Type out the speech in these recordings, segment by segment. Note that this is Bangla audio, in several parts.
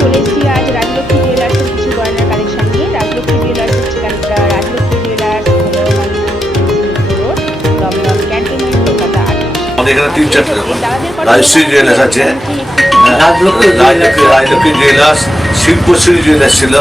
চলে এসেছি আজ রাজলক্ষ্মী জুয়েলার্সের কিছু গয়নার কালেকশন নিয়ে। রাজলক্ষ্মী জুয়েলার্স হচ্ছে রাজলক্ষ্মী রাজলক্ষ্মী জুয়েলার্স ছিল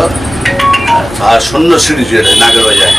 আর সন্ন্যশ্রী জুয়েলার্স নাগরবাজার।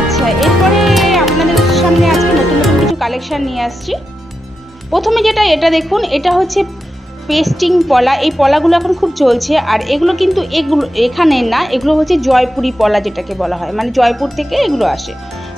আচ্ছা এরপরে আপনাদের সামনে আজকে কিছু কালেকশন নিয়ে আসছি। প্রথমে যেটা এটা দেখুন এটা হচ্ছে পেস্টিং পলা, এই পলাগুলো এখন খুব চলছে, আর এগুলো কিন্তু এগুলো, এখানে না, এগুলো হচ্ছে জয়পুরি পলা যেটাকে বলা হয় মানে জয়পুর থেকে এগুলো আসে।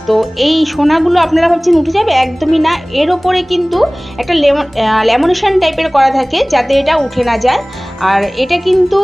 তো এই সোনাগুলো আপনারা ভাবছেন উঠে যাবে? একদমই না, এর ওপরে কিন্তু একটা লেমন লেমনেশন টাইপের করা থাকে, যাতে এটা উঠে না যায়। আর এটা কিন্তু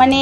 মানে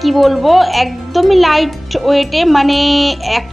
কি বলব, একদমই লাইট ওয়েটে মানে এক,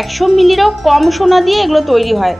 একশো মিলিরও কম সোনা দিয়ে এগুলো তৈরি হয়।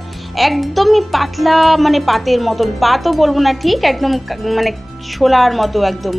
একদমই পাতলা মানে পাতের মতন। পাতও বলব না ঠিক, একদম মানে শোলার মতো একদম।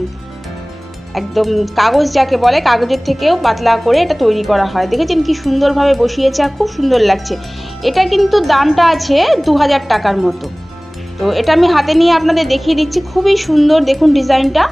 একদম কাগজ যাকে বলে, কাগজের থেকেও পাতলা করে এটা তৈরি করা হয়। দেখেছেন কি সুন্দরভাবে বসিয়েছে আর খুব সুন্দর লাগছে। এটা কিন্তু দামটা আছে দু হাজার টাকার মতো। তো এটা আমি হাতে নিয়ে আপনাদের দেখিয়ে দিচ্ছি, খুবই সুন্দর। দেখুন ডিজাইনটা।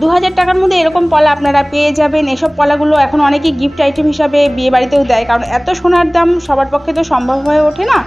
দু হাজার টাকার মধ্যে এরকম পলা আপনারা পেয়ে যাবেন। এসব পলাগুলো এখন অনেকেই গিফট আইটেম হিসাবে বিয়ে বাড়িতেও দেয়, কারণ এত সোনার দাম সবার পক্ষে তো সম্ভব হয়ে ওঠে না।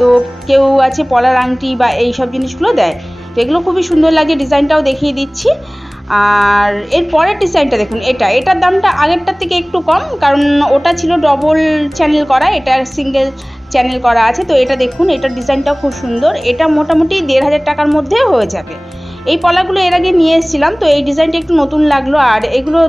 তো কেউ আছে পলার আংটি বা এই সব জিনিসগুলো দেয়। তো এগুলো খুবই সুন্দর লাগে, ডিজাইনটাও দেখিয়ে দিচ্ছি। আর এর পরের ডিজাইনটা দেখুন, এটা। এটার দামটা আগেরটার থেকে একটু কম, কারণ ওটা ছিল ডবল চ্যানেল করা, এটা সিঙ্গেল চ্যানেল করা আছে। তো এটা দেখুন, এটার ডিজাইনটাও খুব সুন্দর। এটা মোটামুটি দেড় হাজার টাকার মধ্যে হয়ে যাবে। এই পলাগুলো এর আগে নিয়ে এসেছিলাম, তো এই ডিজাইনটা একটু নতুন লাগল। আর এগুলো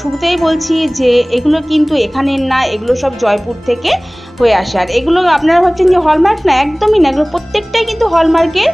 শুরুতেই বলছি যে এগুলো কিন্তু এখানের না, এগুলো সব জয়পুর থেকে হয়ে আসে। আর এগুলো আপনারা ভাবছেন যে হলমার্ক না, একদমই না। এগুলো প্রত্যেকটাই কিন্তু হলমার্কের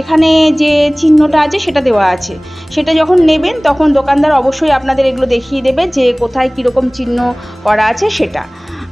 এখানে যে চিহ্নটা আছে সেটা দেওয়া আছে। সেটা যখন নেবেন, তখন দোকানদার অবশ্যই আপনাদের এগুলো দেখিয়ে দেবে যে কোথায় কীরকম চিহ্ন করা আছে সেটা।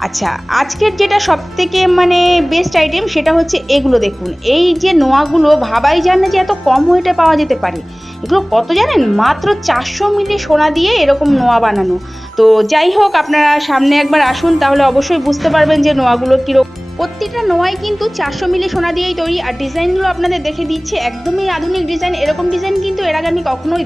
আচ্ছা আজকের যেটা সব থেকে মানে বেস্ট আইটেম সেটা হচ্ছে এগুলো দেখুন। এই যে নোয়াগুলো, ভাবাই যান না যে এত কম ওয়েটে পাওয়া যেতে পারে। এগুলো কত জানেন? মাত্র চারশো মিলি সোনা দিয়ে এরকম নোয়া বানানো। তো যাই হোক, আপনারা সামনে একবার আসুন, তাহলে অবশ্যই বুঝতে পারবেন যে নোয়াগুলো কীরকম প্রত্যেকটা নোয়াই কিন্তু চারশো মিলি সোনা দিয়েই তৈরি, আর ডিজাইনগুলো আপনাদের দেখে দিচ্ছে। একদমই আধুনিক ডিজাইন, এরকম ডিজাইন কিন্তু এর আগে আমি কখনোই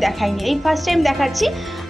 দেখাইনি। এই ফার্স্ট টাইম দেখাচ্ছি,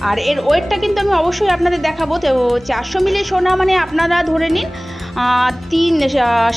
আর এর ওয়েটটা কিন্তু আমি অবশ্যই আপনাদের দেখাবো। তো চারশো মিলি সোনা মানে আপনারা ধরে নিন তিন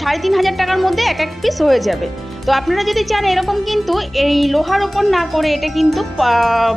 সাড়ে তিন হাজার টাকার মধ্যে এক এক পিস হয়ে যাবে। তো আপনারা যদি চান এরকম কিন্তু এই লোহার ওপর না করে এটা কিন্তু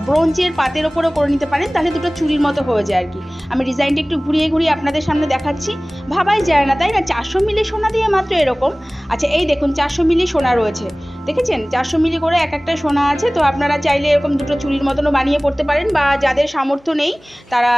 ব্রোঞ্জের পাতের ওপরও করে নিতে পারেন, তাহলে দুটো চুরির মতো হয়ে যায় আর কি। আমি ডিজাইনটা একটু ঘুরিয়ে ঘুরিয়ে আপনাদের সামনে দেখাচ্ছি। ভাবাই যায় না, তাই না? চারশো মিলি সোনা দিয়ে মাত্র এরকম। আচ্ছা এই দেখুন, চারশো মিলি সোনা রয়েছে। দেখেছেন? চারশো মিলি করে এক একটা সোনা আছে, তো আপনারা চাইলে এরকম দুটো চুরির মতনও বানিয়ে পড়তে পারেন বা যাদের সামর্থ্য নেই, তারা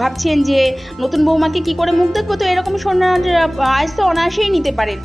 ভাবছেন যে নতুন বৌমাকে কি করে মুখ দেখব? তো এরকম সোনার আয়স্ত অনায়াসেই নিতে পারেন।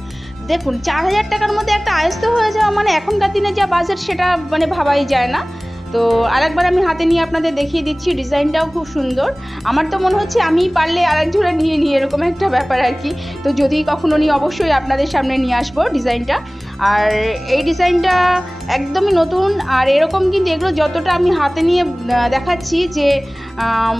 দেখুন চার হাজার টাকার মধ্যে একটা আয়স্ত হয়ে যাওয়া মানে এখনকার দিনে যা বাজেট সেটা মানে ভাবাই যায় না। তো আরেকবার আমি হাতে নিয়ে আপনাদের দেখিয়ে দিচ্ছি, ডিজাইনটাও খুব সুন্দর। আমার তো মনে হচ্ছে আমি পারলে আরেক জোড়া নিয়ে নিই, এরকম একটা ব্যাপার আর কি। তো যদি কখনো নিই, অবশ্যই আপনাদের সামনে নিয়ে আসব ডিজাইনটা। আর এই ডিজাইনটা একদমই নতুন, আর এরকম কিন্তু এগুলো যতটা আমি হাতে নিয়ে দেখাচ্ছি যে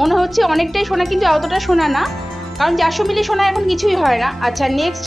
মনে হচ্ছে অনেকটাই সোনা, কিন্তু অতটা সোনা না। কারণ চারশো মিলি সোনা এখন কিছুই হয় না। আচ্ছা নেক্সট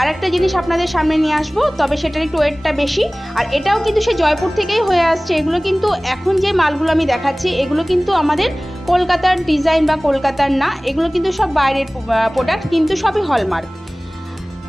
আরেকটা জিনিস আপনাদের সামনে নিয়ে আসব, তবে সেটার একটু ওয়েটটা বেশি। আর এটাও কিন্তু সে জয়পুর থেকেই হয়ে আসছে। এগুলো কিন্তু এখন যে মালগুলো আমি দেখাচ্ছি, এগুলো কিন্তু আমাদের কলকাতার ডিজাইন বা কলকাতার না, এগুলো কিন্তু সব বাইরের প্রোডাক্ট কিন্তু সবই হলমার্ক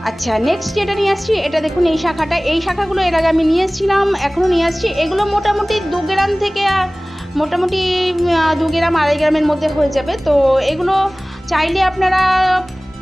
আচ্ছা নেক্সট যেটা নিয়ে আসছি, এটা দেখুন এই শাখাটা। এই শাখাগুলো এর আগে আমি নিয়ে এসেছিলাম, এখনও নিয়ে আসছি। এগুলো মোটামুটি দু গ্রাম থেকে, মোটামুটি দু গ্রাম, আড়াই গ্রামের মধ্যে হয়ে যাবে। তো এগুলো চাইলে আপনারা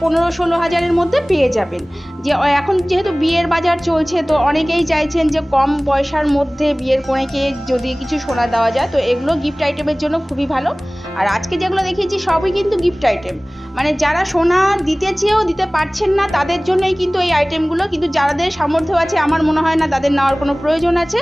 পনেরো ষোলো হাজারের মধ্যে পেয়ে যাবেন। যে এখন যেহেতু বিয়ের বাজার চলছে, তো অনেকেই চাইছেন যে, কম পয়সার মধ্যে বিয়ের কনেকে যদি কিছু সোনা দেওয়া যায়, তো এগুলো গিফট আইটেমের জন্য খুবই ভালো। আর আজকে যেগুলো দেখিয়েছি, সবই কিন্তু গিফট আইটেম মানে যারা সোনা দিতে চেয়েও দিতে পারছেন না, তাদের জন্যই কিন্তু এই আইটেমগুলো কিন্তু যাদের সামর্থ্য আছে, আমার মনে হয় না তাদের নেওয়ার কোনো প্রয়োজন আছে।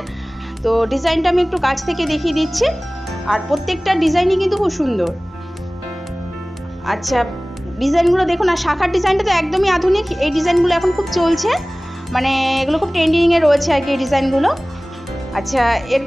তো ডিজাইনটা আমি একটু কাছ থেকে দেখিয়ে দিচ্ছি। আর প্রত্যেকটা ডিজাইনই কিন্তু খুব সুন্দর। আচ্ছা ডিজাইনগুলো দেখুন, আর শাখার ডিজাইনটা তো একদমই আধুনিক। এই ডিজাইনগুলো এখন খুব চলছে। মানে এগুলো খুব ট্রেন্ডিংয়ে রয়েছে আর কি এই ডিজাইনগুলো। আচ্ছা এর,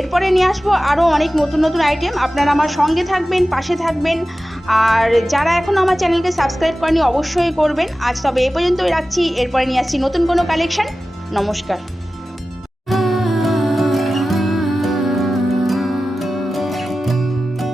এরপরে নিয়ে আসব আরও অনেক নতুন নতুন আইটেম আপনারা আমার সঙ্গে থাকবেন, পাশে থাকবেন। আর যারা এখন আমার চ্যানেলকে সাবস্ক্রাইব করেনি অবশ্যই করবেন। আজ তবে এ পর্যন্তই রাখছি। এরপরে নিয়ে আসছি নতুন কোনো কালেকশন নমস্কার।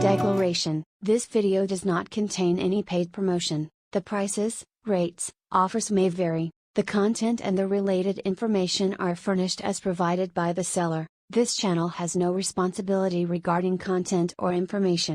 Declaration. This video does not contain any paid promotion. The prices, rates, offers may vary. The content and the related information are furnished as provided by the seller. This channel has no responsibility regarding content or information.